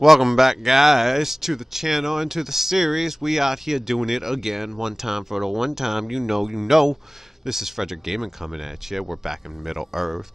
Welcome back, guys, to the channel and to the series. We out here doing it again, one time for the one time. You know, you know. This is Frederick Gaming coming at you. We're back in Middle Earth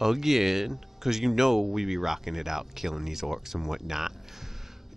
again, because you know we be rocking it out, killing these orcs and whatnot.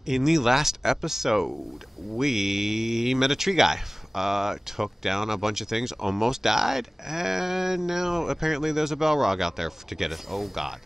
In the last episode, we met a tree guy. Uh, took down a bunch of things, almost died, and now apparently there's a Balrog out there to get us. Oh, God.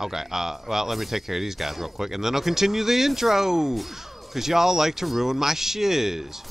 Okay, uh, well, let me take care of these guys real quick, and then I'll continue the intro! Because y'all like to ruin my shiz.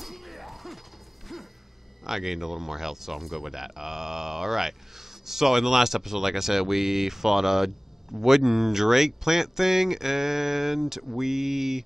I gained a little more health, so I'm good with that. Uh, alright. So, in the last episode, like I said, we fought a wooden drake plant thing, and we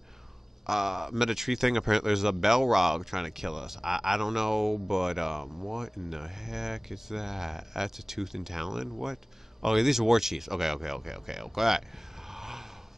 uh, met a tree thing. Apparently, there's a Balrog trying to kill us. I, I don't know, but um, what in the heck is that? That's a tooth and talon? What? Okay, these are war chiefs. Okay, okay, okay, okay, okay.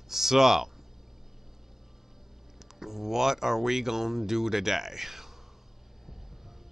So, what are we gonna do today?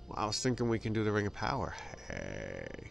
Well, I was thinking we can do the Ring of Power. Hey,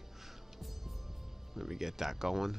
let me get that going.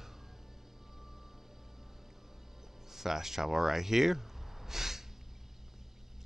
Fast travel right here.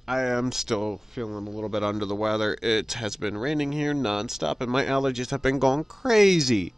I am still feeling a little bit under the weather. It has been raining here nonstop, and my allergies have been going crazy.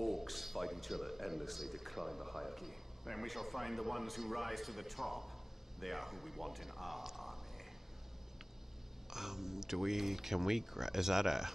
Orcs fight each other endlessly to climb the hierarchy. Then we shall find the ones who rise to the top. They are who we want in our army. Um, do we, can we, is that a,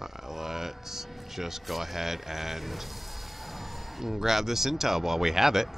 alright, let's just go ahead and grab this intel while we have it.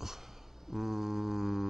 Mm,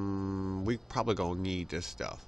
we probably gonna need this stuff.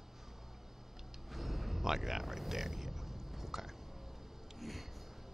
Like that right there, yeah. Okay.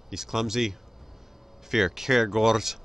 He's clumsy. Fear Kergort,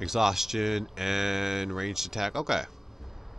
exhaustion, and ranged attack. Okay.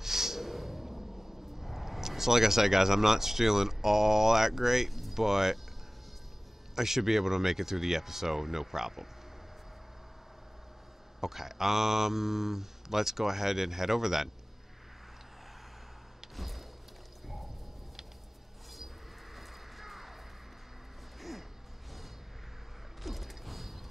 So like I said, guys, I'm not feeling all that great, but I should be able to make it through the episode, no problem. Okay, um, let's go ahead and head over then.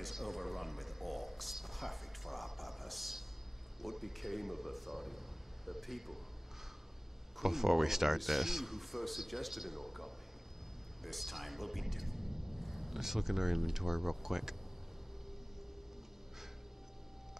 Is overrun with orcs, perfect for our purpose. What became of Atharion? The people? Before we start this, who first suggested an orc army. This time will be different. let's look in our inventory real quick.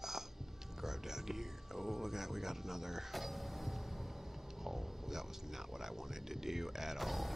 Uh, grab down here. Oh, look at we got another. Oh, that was not what I wanted to do at all.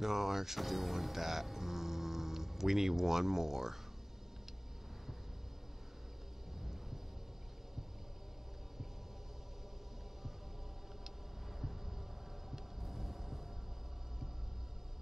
No, I actually do want that. Mm, we need one more.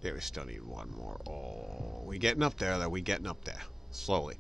Yeah, we still need one more. Oh, we getting up there, though. We getting up there. Slowly.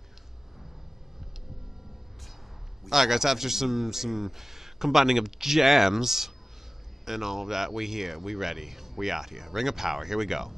Alright, guys, after some, some combining of jams and all of that, we here. We ready. We out here. Ring of Power. Here we go.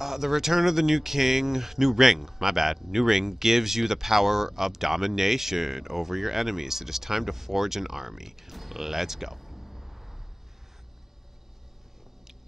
Uh, the return of the new king, new ring, my bad, new ring gives you the power of domination over your enemies. It is time to forge an army. Let's go.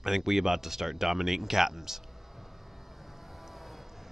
I think we about to start dominating captains.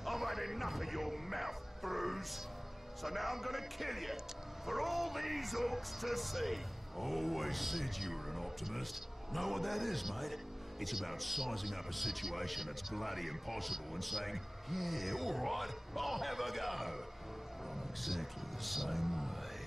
I've had enough of your mouth, Bruz. So now I'm gonna kill you. For all these orcs to see. Always said you were an optimist. Know what that is, mate? It's about sizing up a situation that's bloody impossible and saying, yeah, all right, I'll have a go. I'm exactly the same way.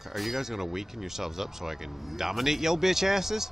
Okay, are you guys gonna weaken yourselves up so I can dominate yo bitch asses?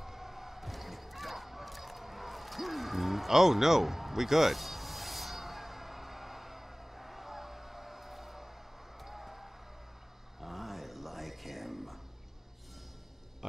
Mm, Oh no, we good.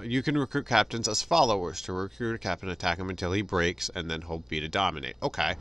You can recruit captains as followers. To recruit a captain, attack him until he breaks, and then hold B to dominate. Okay.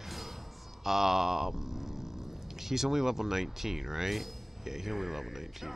Um, he's only level 19, right? Yeah, he's only level 19.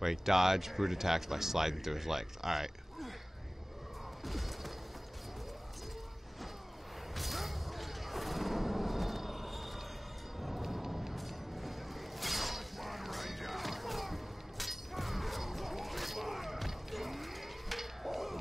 Wait, dodge brute attacks by sliding through his legs. Alright.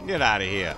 Get out of here.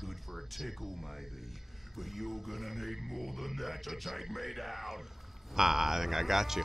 Good for a tickle, maybe. But you're gonna need more than that to take me down. Ah, I think I got you.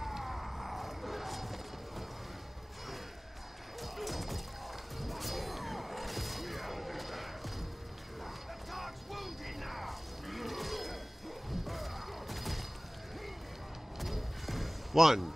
One.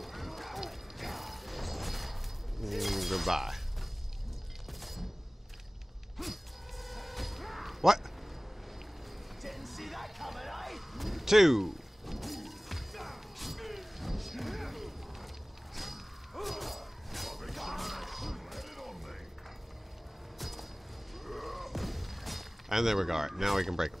Now we can break them.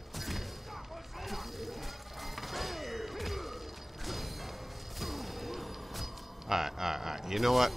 Alright, alright, alright. You know what?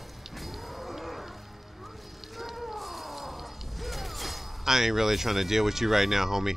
I ain't really trying to deal with you right now, homie.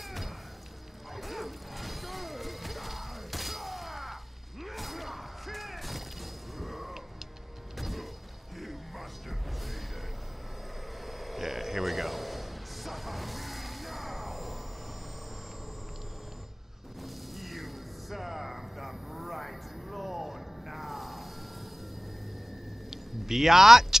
Biatch!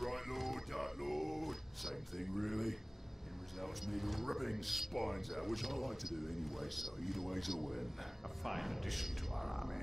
Right Lord, Dark Lord. Same thing, really. It results me ripping spines out, which I like to do anyway, so either way's a win. A fine addition to our army.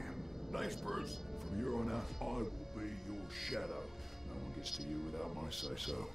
Thanks, Bruz. From here on out, I will be your shadow. No one gets to you without my say-so.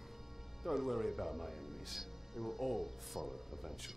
Don't worry about my enemies. They will all follow eventually.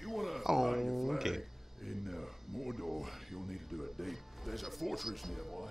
You wanna Oh, plant your flag okay. in uh, Mordor, you'll need to do it deep. There's a fortress nearby.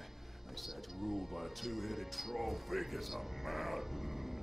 They say it's ruled by a two-headed troll big as a mountain.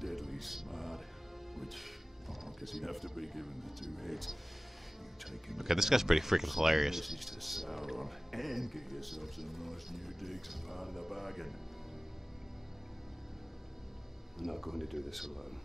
Deadly smart, which oh, I guess he'd have to be given the two heads. You take him Okay, this guy's pretty freaking hilarious. To Sauron and get yourself some nice new digs as part of the bargain. I'm not going to do this alone.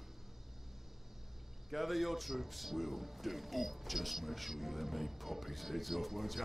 Gather your troops. We'll do. Ooh, just make sure you let me pop his heads off, won't ya?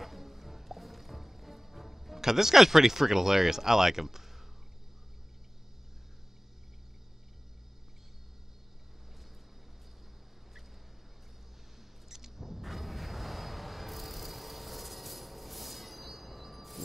Okay, this guy's pretty freaking hilarious. I like him.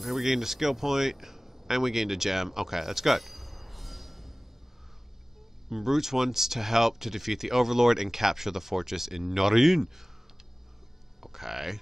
Okay, we gained a skill point, and we gained a gem. Okay, that's good. Bruz wants to help to defeat the Overlord and capture the fortress in Norin. Okay.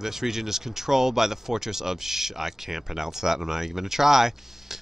This region is controlled by the fortress of Sh I can't pronounce that. I'm not even gonna try.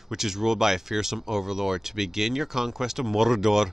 Which is ruled by a fearsome overlord. To begin your conquest of Mordor,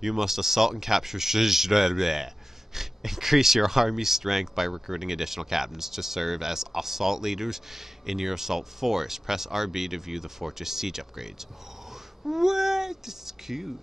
you must assault and capture. Sh Increase your army strength by recruiting additional captains to serve as assault leaders in your assault force. Press RB to view the fortress siege upgrades. What? This is cool.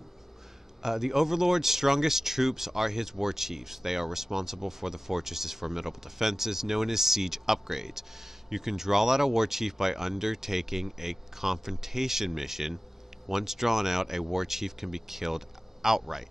Uh, the Overlord's strongest troops are his war chiefs. They are responsible for the fortress's formidable defenses, known as siege upgrades. You can draw out a war chief by undertaking a confrontation mission. Once drawn out, a war chief can be killed outright.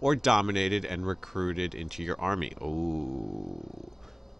or dominated and recruited into your army. Oh,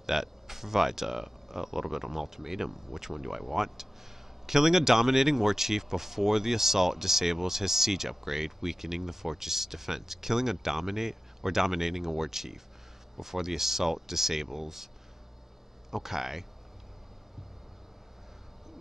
that provides a, a little bit of an ultimatum. Which one do I want? Killing a dominating war chief before the assault disables his siege upgrade, weakening the fortress's defense. Killing a dominate or dominating a war chief before the assault disables. Okay.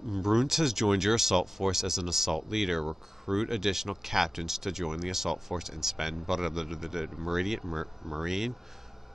Brunt has joined your assault force as an assault leader. Recruit additional captains to join the assault force and spend Meridian, Marine,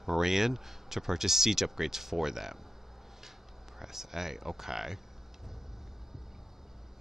Moran to purchase siege upgrades for them. Press A. Okay.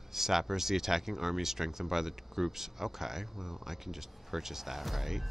Sappers, the attacking army strengthened by the groups. Okay, well, I can just purchase that, right?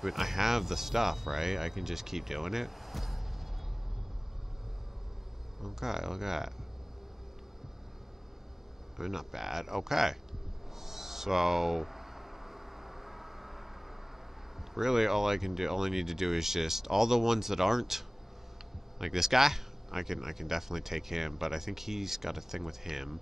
I mean, I have the stuff, right? I can just keep doing it. Okay, look at that. I mean, not bad. Okay. So... Really, all I can do, all I need to do is just... All the ones that aren't... Like this guy? I can, I can definitely take him, but I think he's got a thing with him.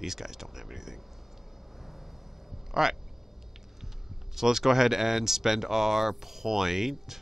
These guys don't have anything. Alright. So let's go ahead and spend our point.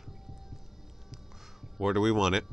Where do we want it?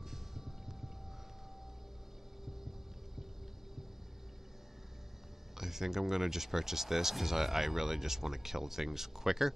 I think I'm going to just purchase this because I, I really just want to kill things quicker.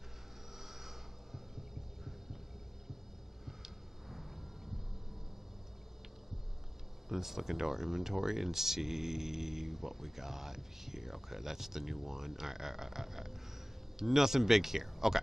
Let's look into our inventory and see what we got here. Okay, that's the new one. All right, all right, all right, all right. Nothing big here. Okay.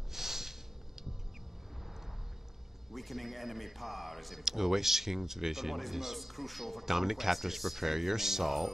Weakening enemy power is important. The Witch King's vision is is most crucial for dominant captains prepare your assault.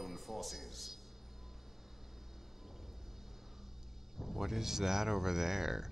What is that over there?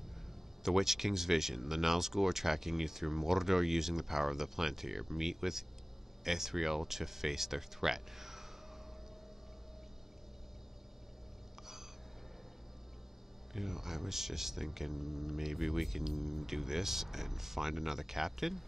The Witch King's vision. The Nazgul are tracking you through Mordor using the power of the Palantir. Meet with Ithriel to face their threat. You know, I was just thinking maybe we can do this and find another captain.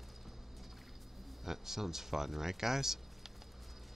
That sounds fun, right, guys?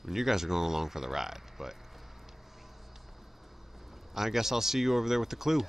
I mean, you guys are going along for the ride, but I guess I'll see you over there with the clue.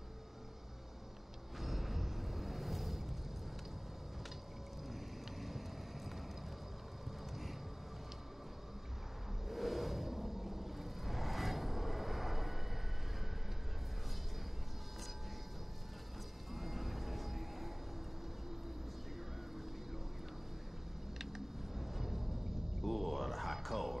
Hakon.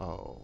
Oh,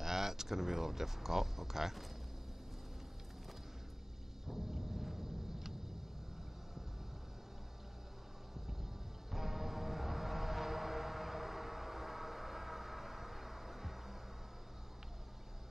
that's going to be a little difficult. Okay.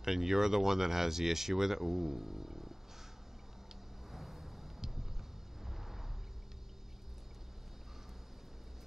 And you're the one that has the issue with it? Ooh.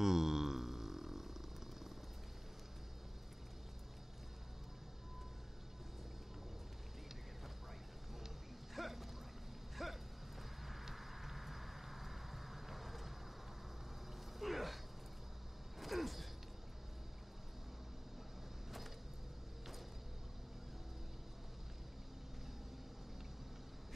うん。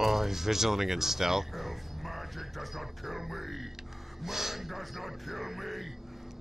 Oh, he's vigilant against stealth. Elf magic does not kill me. Man does not kill me.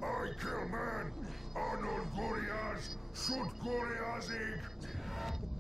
I kill man. Arnold Gorias, Sut Goriazig.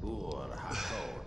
Ur Hakon.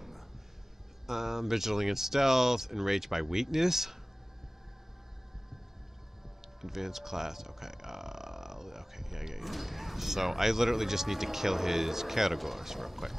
Um, vigilant against stealth, enraged by weakness. Advanced class. Okay. Uh, okay. Yeah, yeah, yeah, yeah. So I literally just need to kill his categories real quick.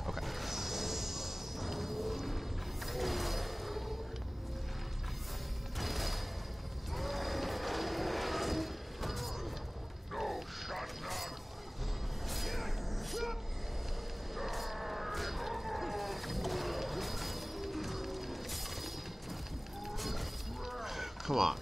Come on.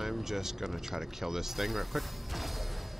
I'm just gonna try to kill this thing real quick.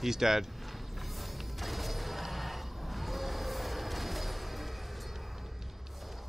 He's dead.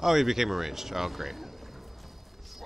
Oh, he became arranged. Oh, great.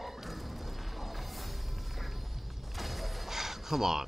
Come on.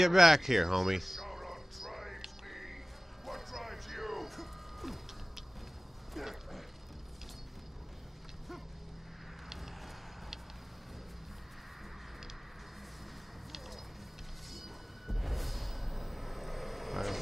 Get back here, homie.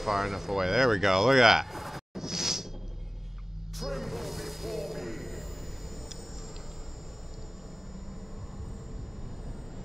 Far enough away. There we go. Look at that.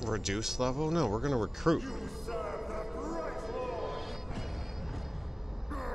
Reduce level? No, we're gonna recruit. I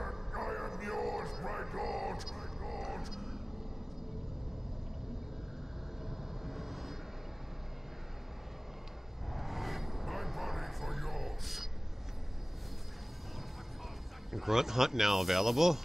am yours, my lord. My lord. My body for yours. Grunt hunt now available.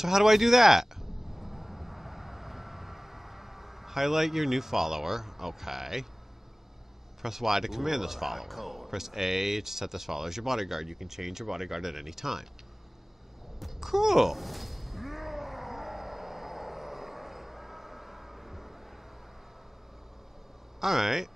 So how do I do that? Highlight your new follower. Okay. Press Y to command this follower. Press A to set this follower as your bodyguard. You can change your bodyguard at any time. Cool. Alright.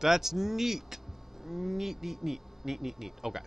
That's neat. Neat, neat, neat, neat, neat, neat. Okay.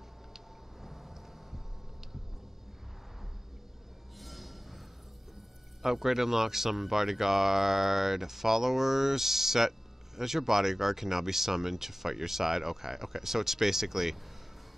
Upgrade unlocks some bodyguard followers. Set as your bodyguard can now be summoned to fight your side. Okay, okay. So it's basically.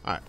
Alright.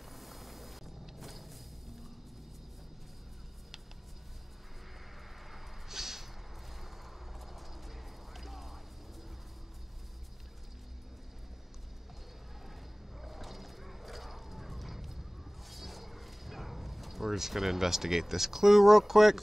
We're just gonna investigate this clue real quick.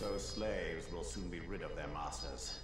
Those slaves will soon be rid of their masters.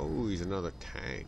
Oh, he's another tank.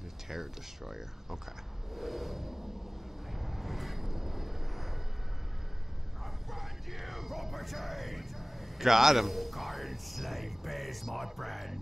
And a terror destroyer. Okay. Got him. Iron slave bears my brand.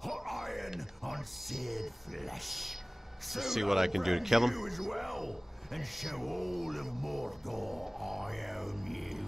Hot iron on seared flesh. Soon see what I can do to kill him. As well, and show all of Mordor I own you.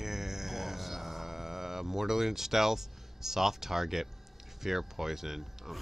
Yeah. Mortally in stealth. Soft target. Fear poison. Um,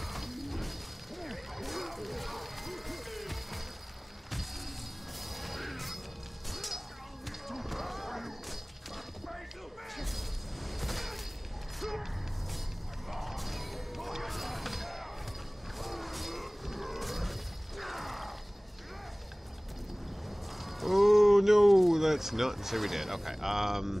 Say we did. Okay. Um.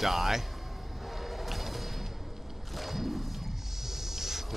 Die.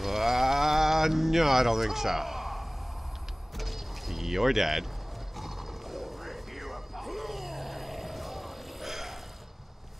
Uh, no, I don't think so. You're dead.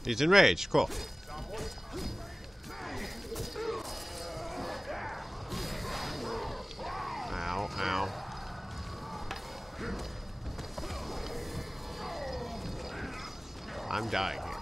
He's enraged. Cool. Ow, ow. I'm dying here.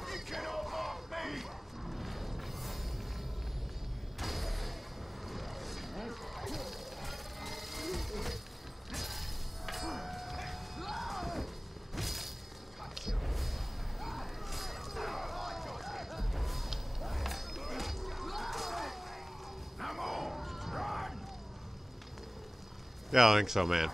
Yeah, I think so, man.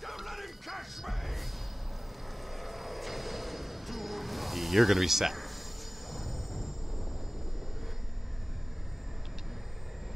Don't let him catch me! You're gonna be set.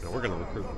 No, we're gonna recruit.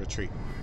I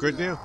good now?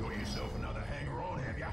Got yourself another hanger on, have?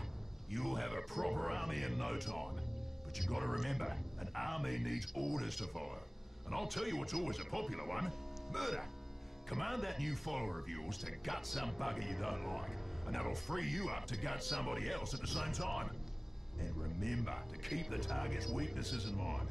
You'll have a proper army in no time. But you've gotta remember, an army needs orders to follow. And I'll tell you what's always a popular one. Murder. Command that new follower of yours to gut some bugger you don't like. And that'll free you up to gut somebody else at the same time. And remember to keep the target's weaknesses in mind.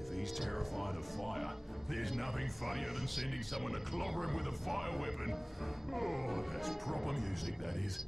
If he's terrified of fire, there's nothing funnier than sending someone to clobber him with a fire weapon. Oh, that's proper music, that is.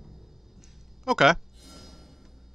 Okay.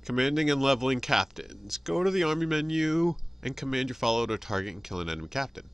Commanding and leveling captains. Go to the army menu and command your follower to target and kill an enemy captain.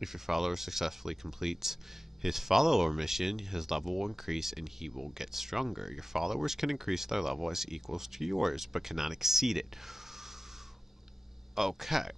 If your follower successfully completes his follower mission, his level will increase and he will get stronger. Your followers can increase their level as equals to yours, but cannot exceed it. Okay.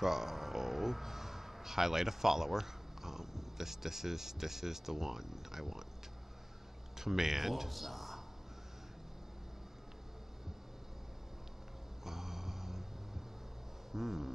So, highlight a follower. Um, this this is this is the one I want. Command. Um, hmm.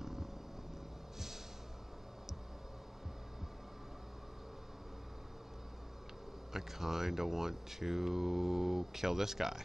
I kind of want to kill this guy.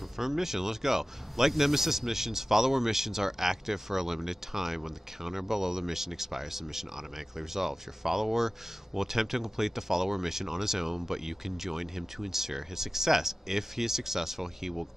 Confirm mission, let's go. Like Nemesis missions, follower missions are active for a limited time. When the counter below the mission expires, the mission automatically resolves. Your follower will attempt to complete the follower mission on his own, but you can join him to ensure his success. If he is successful, he will...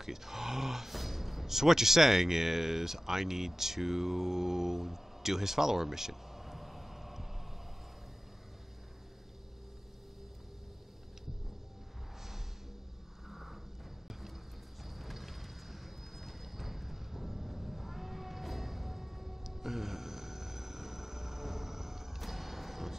so what you're saying is, I need to do his follower mission.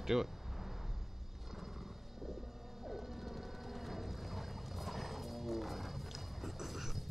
Do it.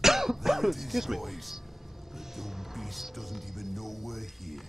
Excuse me. Boys. The dumb beast doesn't even know we're here.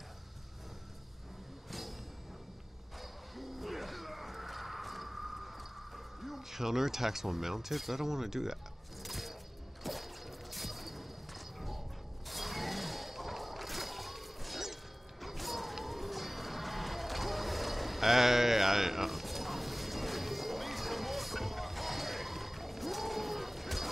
Counterattacks while mounted? I don't want to do that.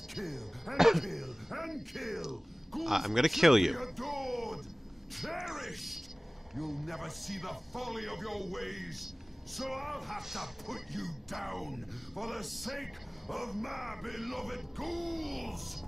Kill and kill and kill. Ghouls I'm gonna kill you. Adored, cherished. You'll never see the folly of your ways. So I'll have to put you down for the sake of my beloved ghouls.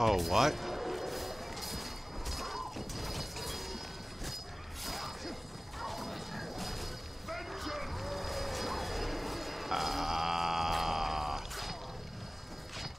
Oh, what? Ah.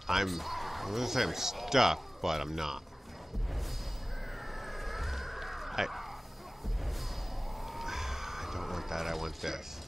I'm, I'm gonna say I'm stuck, but I'm not. I, I don't want that, I want this.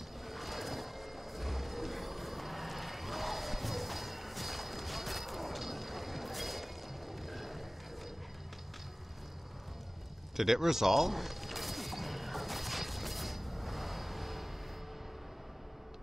Did it resolve?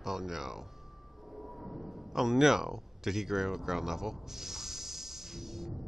Oh no. Oh no. Did he grow ground level?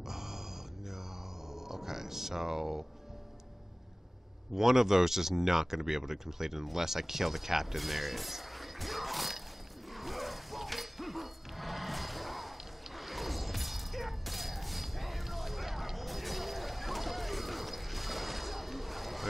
Oh no. Okay, so one of those is not going to be able to complete unless I kill the captain. There it is.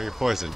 You're poisoned.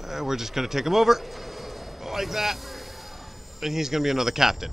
Uh, we're just gonna take him over. Like that. And he's gonna be another captain.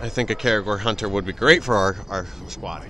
I think a Caragor Hunter would be great for our, our squad.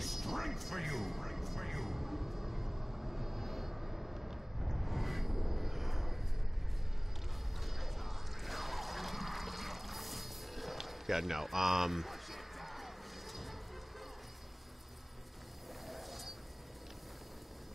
Yeah, no. Um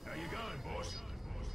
How you going, boss?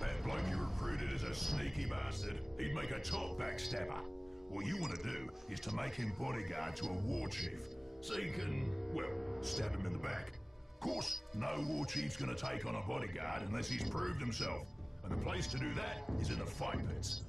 That bloke you recruited is a sneaky bastard. He'd make a top backstabber. What you want to do is to make him bodyguard to a war chief, so you can, well, stab him in the back. Of course, no war chief's gonna take on a bodyguard unless he's proved himself. And the place to do that is in the fight pits.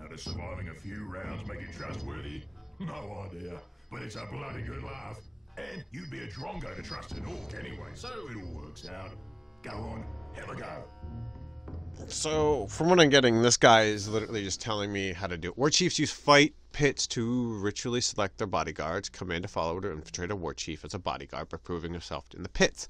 How does surviving a few rounds make you trustworthy? No idea. But it's a bloody good laugh. And you'd be a drongo to trust an orc anyway, so it all works out. Go on, have a go. So, from what I'm getting, this guy is literally just telling me how to do it. War chiefs use fight pits to ritually select their bodyguards. Command a follower to infiltrate a war chief as a bodyguard by proving himself in the pits.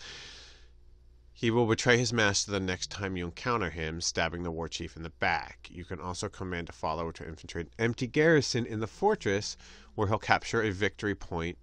He will betray his master the next time you encounter him, stabbing the war chief in the back. You can also command a follower to infiltrate an empty garrison in the fortress, where he'll capture a victory point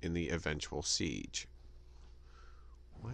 in the eventual siege. What?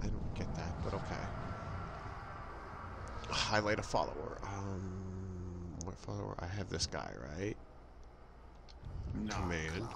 I don't get that, but okay highlight a follower. Um, what follower? I have this guy, right? No. Command.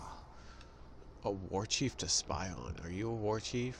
A war chief to spy on. Are you a war chief?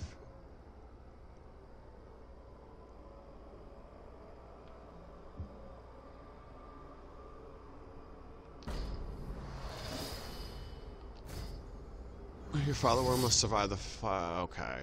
Your follower must survive the fi- okay.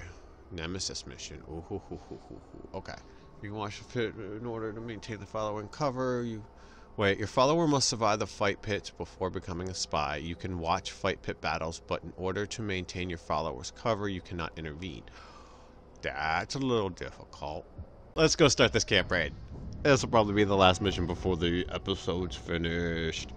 Nemesis mission. Ooh, hoo, hoo, hoo, hoo. Okay. You can watch the pit in order to maintain the follower in cover. You wait. Your follower must survive the fight pits before becoming a spy. You can watch fight pit battles, but in order to maintain your follower's cover, you cannot intervene. That's a little difficult. Let's go start this camp raid. This will probably be the last mission before the episode's finished.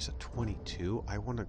He's a 22. I want to...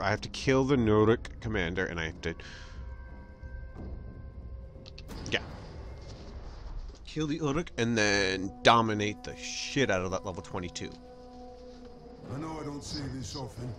I have to kill the Nordic commander, and I have to... Yeah. Kill the Uruk, and then dominate the shit out of that level 22. I know I don't say this often,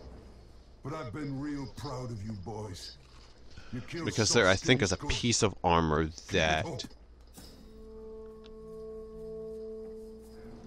but I've been real proud of you boys. You killed Because there, I think, is a piece of armor that...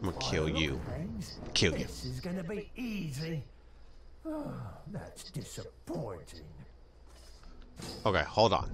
I'm gonna kill you. Kill you. This is gonna be easy. Oh, that's disappointing. Okay, hold on.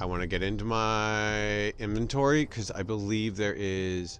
I want to get into my inventory because I believe there is.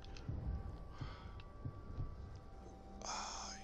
Uh,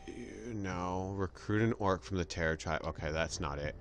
you- no, recruit an orc from the Terror tribe. Okay, that's not it.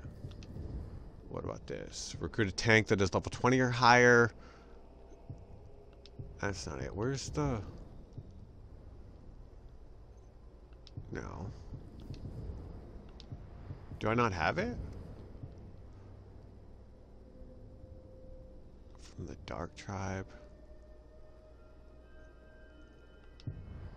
What about this? Recruit a tank that is level 20 or higher. That's not it. Where's the. No. Do I not have it? From the Dark Tribe.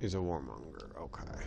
Is a warmonger, okay.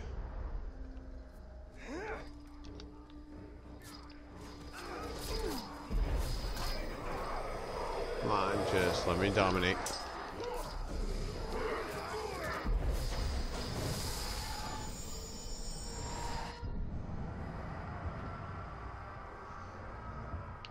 Come on, just let me dominate.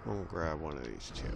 I'm gonna grab one of these two.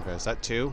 Okay, is that two?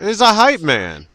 Don't He's a hype man.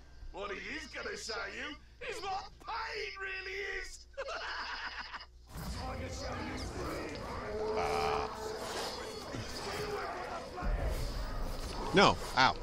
No, ow.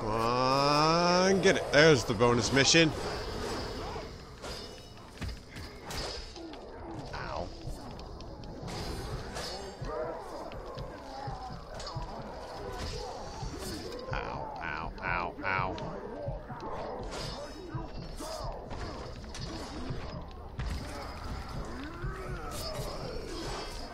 Come on, get it. There's the bonus mission.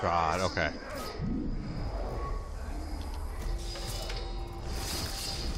God, okay.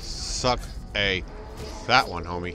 Suck a fat one, homie.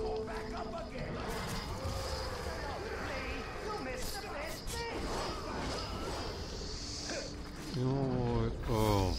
What? Oh.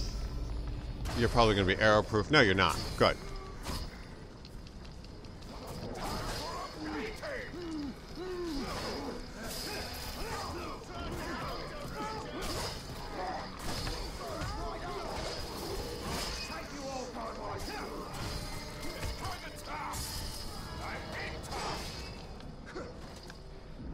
You're probably going to be arrow proof. No, you're not. Good.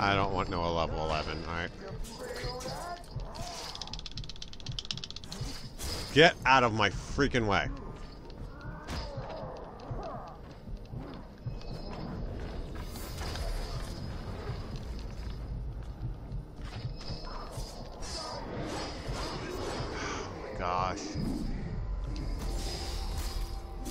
I don't want no level 11, alright? Get out of my freaking way.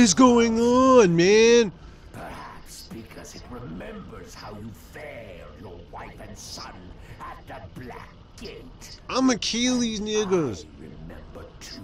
Is going on, man? perhaps because it remembers how you fared your wife and son at the Black Gate. I'm gonna kill these niggas. I remember too.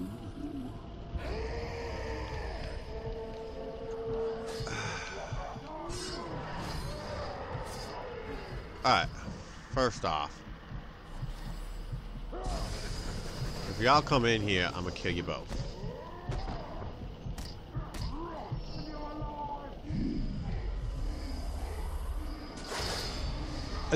Alright. First off. If y'all come in here, I'm gonna kill you both.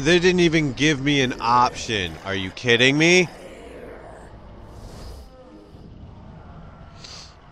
They didn't even give me an option. Are you kidding me?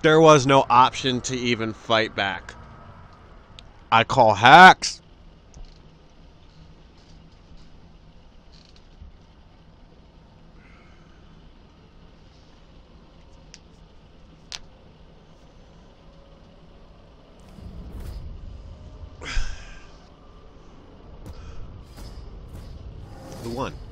There was no option to even fight back. I call hacks.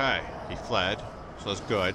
Okay, he fled, so that's good.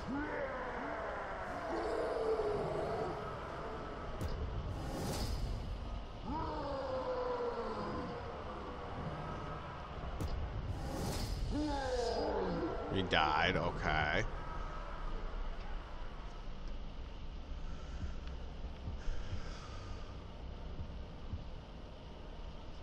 He died, okay.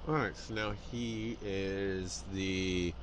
Alright, so now he is the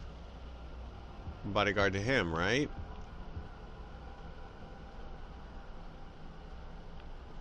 bodyguard to him, right?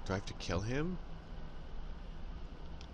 Do I have to kill him?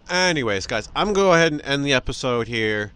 Anyways, guys, I'm going to go ahead and end the episode here.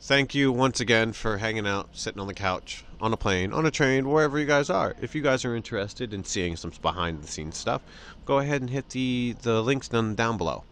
Thank you once again for hanging out, sitting on the couch, on a plane, on a train, wherever you guys are. If you guys are interested in seeing some behind the scenes stuff, go ahead and hit the, the links down, down below.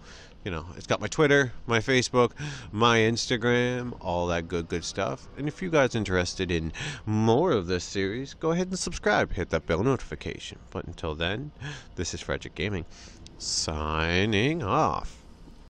You know, it's got my Twitter, my Facebook, my Instagram, all that good, good stuff. And if you guys interested in more of this series, go ahead and subscribe. Hit that bell notification. But until then, this is Fredrick Gaming, signing off.